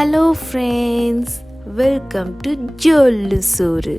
Hello friends welcome to Jollu Soru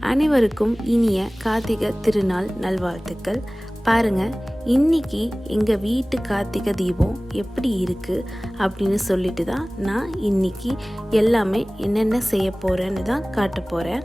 அனைவருக்கும் இனிய கார்த்திகை திருநாள் நல்வாழ்த்துக்கள். பாருங்கள் இன்றைக்கி எங்கள் வீட்டு கார்த்திகை தீபம் எப்படி இருக்குது அப்படின்னு சொல்லிட்டு தான் நான் இன்னைக்கு எல்லாமே என்னென்ன செய்ய போகிறேன்னு தான் காட்ட போகிறேன்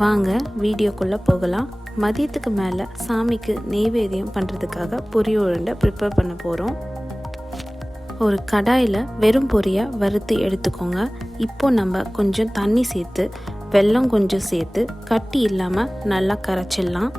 வாங்க வீடியோக்குள்ளே போகலாம். மதியத்துக்கு மேலே சாமிக்கு நெய்வேதியம் பண்ணுறதுக்காக பொரிய உருண்டை ப்ரிப்பேர் பண்ண போகிறோம் ஒரு கடாயில் வெறும் பொரியை வறுத்து எடுத்துக்கோங்க. இப்போ நம்ம கொஞ்சம் தண்ணி சேர்த்து வெல்லம் கொஞ்சம் சேர்த்து கட்டி இல்லாமல் நல்லா கரைச்சிடலாம்.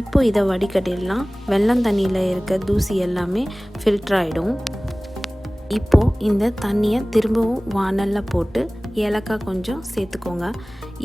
இப்போ இதை வடிகட்டிடலாம். வெள்ளம் தண்ணியில் இருக்க தூசி எல்லாமே ஃபில்டர் ஆகிடும் இப்போது இந்த தண்ணியை திரும்பவும் வானலில் போட்டு ஏலக்காய் கொஞ்சம் சேர்த்துக்கோங்க.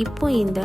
இப்போ இந்த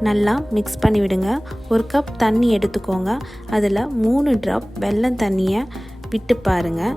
நல்லா மிக்ஸ் பண்ணி விடுங்க ஒரு கப் தண்ணி எடுத்துக்கோங்க. அதில் மூணு ட்ராப் வெல்லம் தண்ணியை விட்டு பாருங்கள்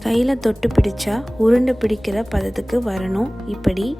கையில் தொட்டு பிடிச்சா உருண்டை பிடிக்கிற பதத்துக்கு வரணும். இப்படி.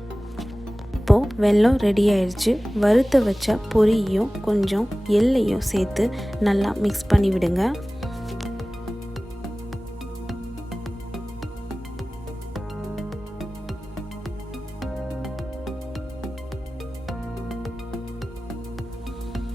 இப்போது வெல்லம் ரெடி ஆயிடுச்சு. வறுத்து வச்ச பொரியும் கொஞ்சம் எள்ளையும் சேர்த்து நல்லா மிக்ஸ் பண்ணி விடுங்க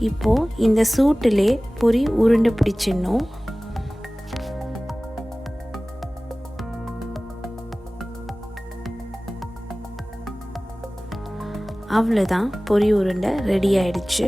இப்போது இந்த சூட்டிலே பொரி உருண்டை பிடிச்சிடணும். அவ்வளோதான் பொரி உருண்டை ரெடி ஆயிடுச்சு.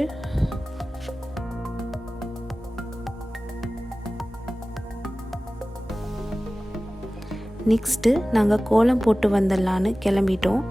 நெக்ஸ்ட்டு நாங்கள் கோலம் போட்டு வந்துடலான்னு கிளம்பிட்டோம்.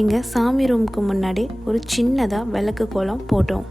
எங்கள் சாமி ரூமுக்கு முன்னாடி ஒரு சின்னதாக விளக்கு கோலம் போட்டோம்.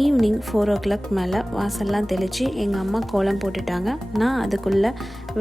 ஈவினிங் ஃபோர் ஓ கிளாக் மேலே வாசல்லாம் தெளித்து எங்கள் அம்மா கோலம் போட்டுட்டாங்க. நான் அதுக்குள்ளே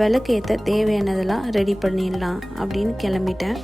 விளக்கேற்ற தேவையானதெல்லாம் ரெடி பண்ணிடலாம் அப்படின்னு கிளம்பிட்டேன்.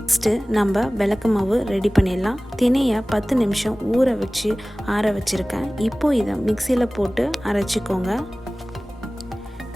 நெக்ஸ்ட்டு நம்ம விளக்கு மாவு ரெடி பண்ணிடலாம். தினையை பத்து நிமிஷம் ஊற வச்சு ஆற வச்சுருக்கேன். இப்போது இதை மிக்சியில் போட்டு அரைச்சிக்கோங்க.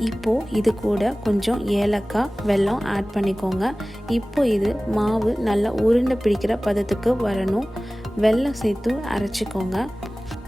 இப்போது இது கூட கொஞ்சம் ஏலக்காய் வெல்லம் ஆட் பண்ணிக்கோங்க. இப்போ இது மாவு நல்லா உருண்டை பிடிக்கிற பதத்துக்கு வரணும். வெல்லம் சேர்த்து அரைச்சிக்கோங்க.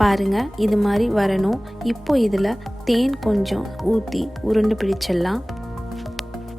பாருங்கள் இது மாதிரி வரணும். இப்போ இதில் தேன் கொஞ்சம் ஊற்றி உருண்டு பிடிச்சிடலாம்.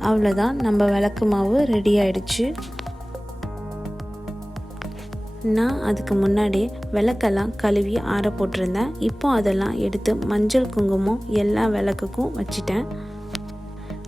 அவ்வளோதான் நம்ம விளக்கு மாவு ரெடி ஆயிடுச்சு. நான் அதுக்கு முன்னாடி விளக்கெல்லாம் கழுவி ஆற போட்டிருந்தேன். இப்போ அதெல்லாம் எடுத்து மஞ்சள் குங்குமம் எல்லா விளக்குக்கும் வச்சிட்டேன்.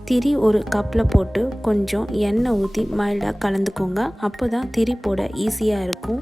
திரி ஒரு கப்பில் போட்டு கொஞ்சம் எண்ணெய் ஊற்றி மைல்டாக கலந்துக்கோங்க. அப்போ தான் திரி போட ஈஸியாக இருக்கும்.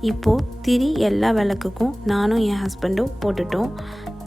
இப்போது திரி எல்லா விளக்குக்கும் நானும் என் ஹஸ்பண்டும் போட்டுட்டோம்.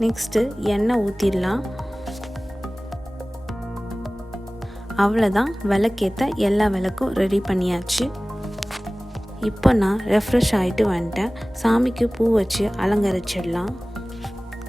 நெக்ஸ்ட்டு எண்ணெய் ஊற்றிடலாம் அவ்வளோதான் விளக்கேற்ற எல்லா விளக்கும் ரெடி பண்ணியாச்சு. இப்போ நான் ரெஃப்ரெஷ் ஆகிட்டு வந்துட்டேன். சாமிக்கு பூ வச்சு அலங்கரிச்சிடலாம்.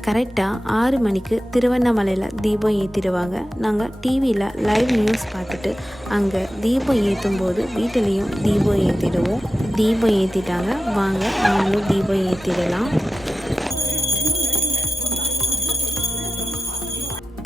கரெக்டாக ஆறு மணிக்கு திருவண்ணாமலையில் தீபம் ஏற்றிடுவாங்க நாங்கள் டிவியில் லைவ் நியூஸ் பார்த்துட்டு அங்கே தீபம் ஏற்றும் போது வீட்டிலையும் தீபம் ஏற்றிடுவோம் தீபம் ஏற்றிட்டாங்க வாங்க நாங்களும் தீபம் ஏற்றிடலாம்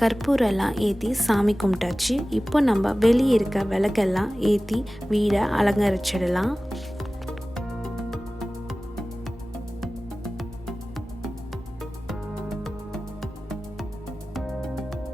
கற்பூரெல்லாம் ஏற்றி சாமி கும்பிட்டாச்சு. இப்போ நம்ம வெளியே இருக்க விளக்கெல்லாம் ஏற்றி வீடை அலங்கரிச்சிடலாம்.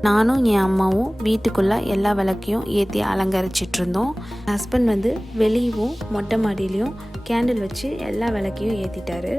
நானும் என் அம்மாவும் வீட்டுக்குள்ளே எல்லா விளக்கையும் ஏற்றி அலங்கரிச்சிட்டு இருந்தோம் ஹஸ்பண்ட் வந்து வெளியவும் மொட்டை மாடியிலையும் கேண்டில் வச்சு எல்லா விளக்கையும் ஏற்றிட்டாரு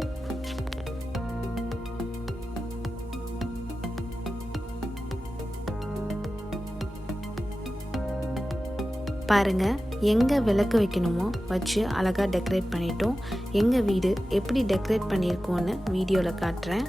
பாருங்கள் எங்கே விளக்கு வைக்கணுமோ வச்சு அழகாக டெக்கரேட் பண்ணிட்டோம். எங்கள் வீடு எப்படி டெக்கரேட் பண்ணியிருக்கோன்னு வீடியோவில் காட்டுறேன்.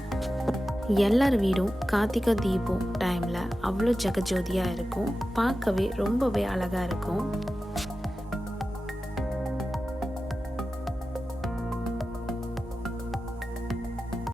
எல்லார் வீடும் கார்த்திகை தீபம் டைமில் அவ்வளோ ஜெகஜோதியாக இருக்கும். பார்க்கவே ரொம்பவே அழகாக இருக்கும்.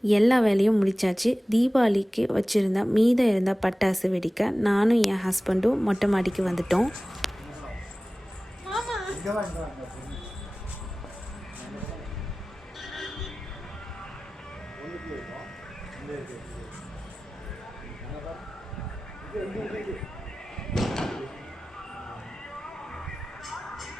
எல்லா வேலையும் முடிச்சாச்சு. தீபாவளிக்கு வச்சுருந்த மீதம் இருந்த பட்டாசு வெடிக்க நானும் என் ஹஸ்பண்டும் மொட்டை மாடிக்கு வந்துட்டோம்.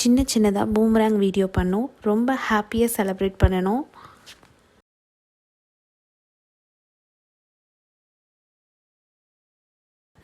சின்ன சின்னதாக பூமராங் வீடியோ பண்ணோம். ரொம்ப ஹாப்பியாக செலப்ரேட் பண்ணணும்.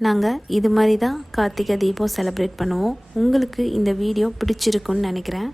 நாங்கள் இது மாதிரி தான் கார்த்திகை தீபம் செலிப்ரேட் பண்ணுவோம். உங்களுக்கு இந்த வீடியோ பிடிச்சிருக்குன்னு நினைக்கிறேன்.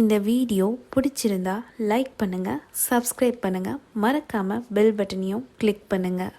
இந்த வீடியோ பிடிச்சிருந்தா லைக் பண்ணுங்கள் சப்ஸ்கிரைப் பண்ணுங்கள் மறக்காமல் பெல் பட்டனையும் கிளிக் பண்ணுங்கள்